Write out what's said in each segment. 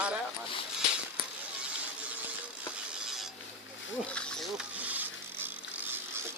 มาแล้ว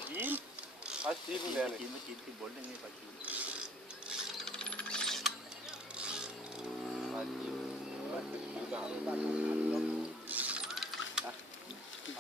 จีนปลาจีนเนี่ยกินไม่กินที่บนเรื่องนี้ปลาจีนปลาจีนปลาจีนบ้าปล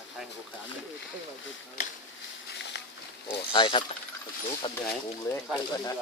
าไทยกับขามนี่โอ้ใช่ครับรู้ทำยังไงปรุงเลย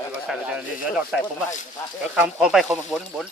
แล้วก็ใส่เดี๋ยวเดี๋ยวเราใส่ผมว่าเดี๋ยวคำคมไปคมบนบน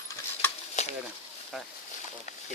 อะไรนะ ไปโอเค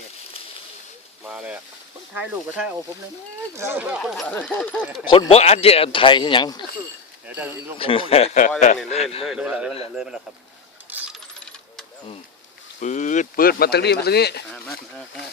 มาเลยอะถ่ายรูปก็ถ่ายเอาผมเลยคนบ่อัดเยอะไทยหยังเดี๋ยวเดี๋ยวลงไปนู่นเลยพอยังนี่เลยเลยเลยเลยเลยเลยมันละครับปืดปืดมาตรงนี้มาตรงนี้มามามา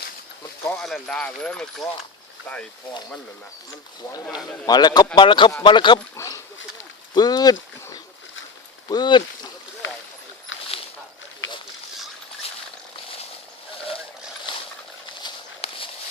มันเกาะอันนั้นได้เลยมันเกาะใต้ท้องมันน่ะนะมันขวางมาเลยมาแล้วครับมาแล้วครับมาแล้วครับปืดปืด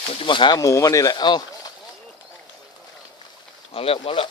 มัน จะมาหาหมูมันนี่แหละ เอ้ามาแล้วมาแล้ว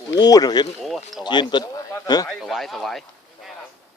อู้เดี๋ยวเห็นโอ้สวาจียนเป็นเฮ้ยถวายถวาย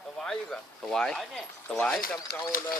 ถวายอีกอะถวายถวายจำเก่าเลย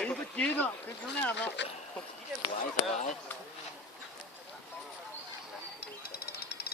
จีนจีนเนาะจีนหน้าเนาะถวาย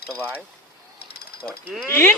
ถวายถวายจีน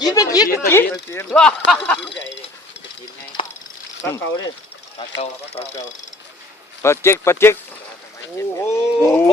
จีนเป็นจีนเป็นจีนจีน ปลาเก่าดิปลาเก่าปลาเก่าปลาเจ๊กปลาเจ๊กโอ้โห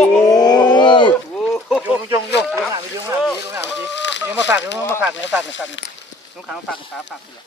ยงยงยงยงหน้าไปยงหน้าไปยงหน้าไปยงมาฝากยงมาฝากเนี่ยฝากเนี่ยฝากยงขามาฝากขาฝากเนี่ย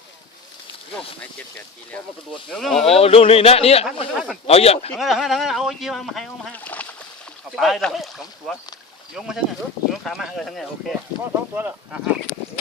ยงไม่เจ็ดแปดทีแล้วมันกระโดดเดี๋ยวโอ้ดูนี่นะเนี่ยเอาอย่าเอาเอาเอาเอาจีมามาให้เอามาให้เอาไปละสองตัวยงมาทั้งไงยงขามาเออทั้งไงโอเคก็สองตัวละอะ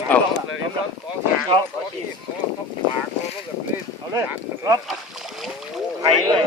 เอาเลยครับของหางของที่ของของปากของมันก็ เลยเอาเลยรับไปเลย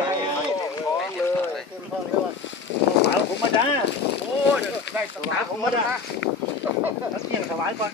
ของเลยฝาผมมาจ้าโอ้ยได้ฝาวผมมาจ้าแล้วเสี่ยงถวายก่อน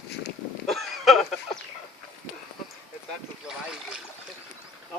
ตัดจุดถวายเ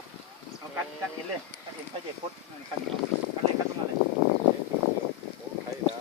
อากัดกัดเห็นเลยกัดเห็นไปเจ็บพดมันกัดกัดเลยกัดตรงนั้นเลยใครนะ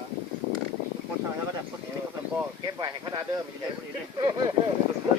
พดทางแล้วก็ดับพดนี้ก็เป็นก็เก็บไว้ให้เขาด้เดิมอีกเลยพอดีเลย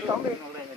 สองเดือนเอา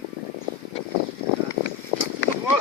เลย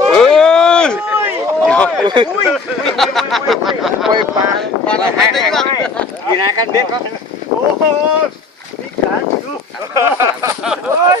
เอ้ยปล่อยปลาปลาแห้งอยู่ไหนกันเด็กก็โอ้โหมีการดูโอ้ย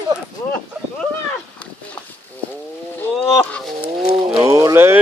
โอ้เร็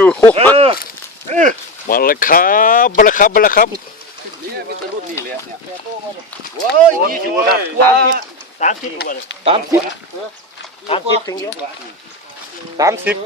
วมาแล้วครับมาแล้วครับมาแล้วครับโอ้ยยี่สิบครับสามสิบกว่าเลยตามสิบสามสิบถึงเยอะ สามสิบ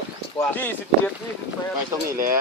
ยี่สิบเจ็ดยี่สิบแปดไม่ต้องนี่แหละ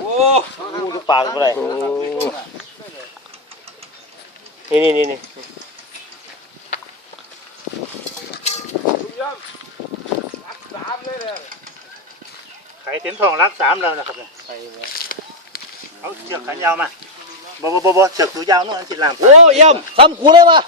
โอ้ดูทุกปากก็ได้นี่นี่นี่นี่ทุกย่ำรักสามเลยเนี่ยไข่เต็มท้องรักสามแล้วนะครับเนี่ยไข่เอาเชือกแขนยาวมาบ่บ่บ่บ่เชือกตัวยาวนู่นอันจิตลามโอ้ย่ำทำกูเลยวะ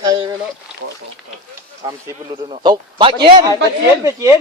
ใครไม่รู้ สามสิบเป็นรูด้วยเนาะตกปลาเจียนไปเจียนไปเจียน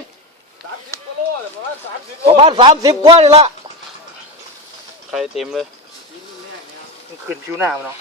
สามสิบกิโลเลยประมาณสามสิบประมาณสามสิบกว่านี่ละใครเต็มเลยมันขึ้นผิวหน้ามันเนาะ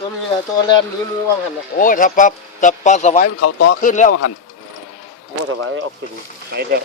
ตัวนี้นะตัวแลนหรือรู้ว่างหันนะโอ้ยถ้าปลาถ้าปลาสวายมันเข่าต่อขึ้นแล้วหันโอ้สบายเอาขึ้นไปเด้อ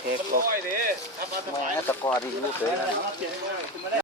เทคร้อยเด้ถ้ามามาตะกอดีรู้เลย